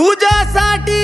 तुझ्यासाठी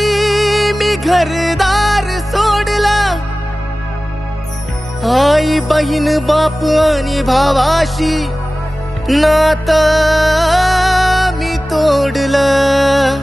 मी घरदार सोडला. आई बहीण बाप आणि भावाशी नात मी तोडलं.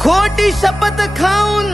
खोटी शपथ खाऊन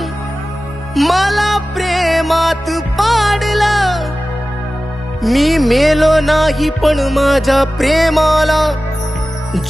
मला प्रेमात पाडलं. मी मेलो नाही पण माझ्या प्रेमाला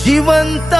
जिवंत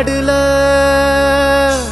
गाडलं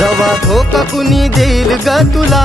जवा धोका कुणी देईल ग तुला?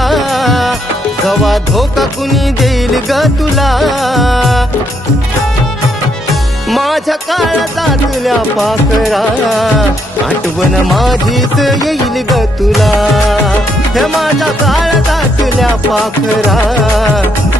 जवा धोका कुणी देईल ग तुला? माझ्या काळातल्या पाकरा आठवण माझीच येईल ग तुला. हे माझ्या काळातल्या पाकरा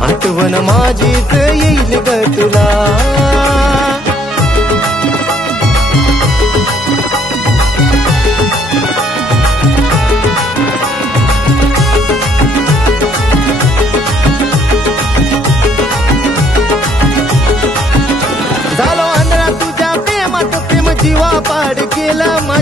आठवण माझीच येईल ग तुला.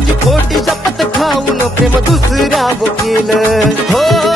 तुझी खोटी शपथ खाऊन प्रेम दुसऱ्याव केलं हो, हो,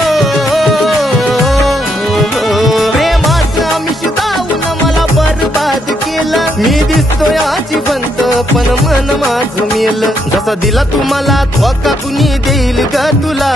हो. प्रेमाचं आमिष दावून मला बरबाद केलं. मी दिसतोय आजी जिवंत पण मन माझ मेल. जसा दिला तुम्हाला धोका कुणी देईल ग तुला.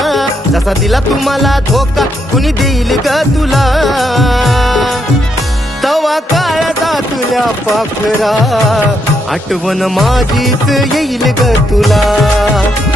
जसा दिला तुम्हाला धोका कुणी देईल ग तुला. माझ्या पाखरा आठवण माझीच येईल ग तुला.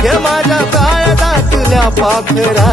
हे माझ्या काळात तुला पाखरा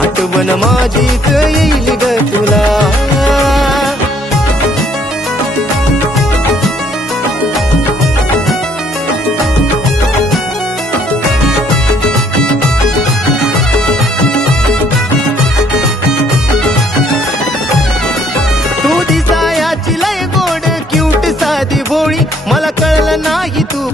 आठवण माझीच येईल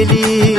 केली.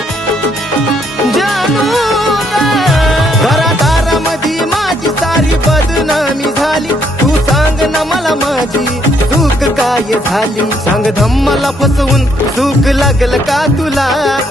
घरादारामध्ये माझी सारी बदनामी झाली. तू सांग ना मला माझी चूक काय झाली? सांग धम्माला फसवून चूक लागल का तुला?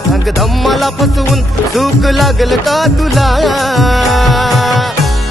सांग धम्माला फसवून चूक लागल का तुला?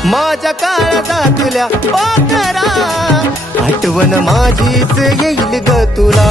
माझ्या काळाचा तुला आठवण माझीच येईल ग तुला.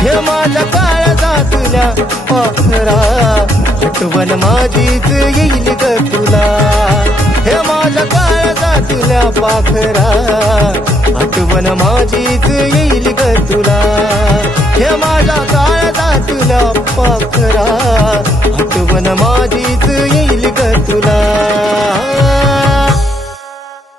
हे माझ्या पाखरा आठवण माझीच येईल ग तुला. हे माझ्या काळाचा तुल्या पाखरा आठवण माझीच येईल ग तुला. हे माझ्या काळाचा पाखरा.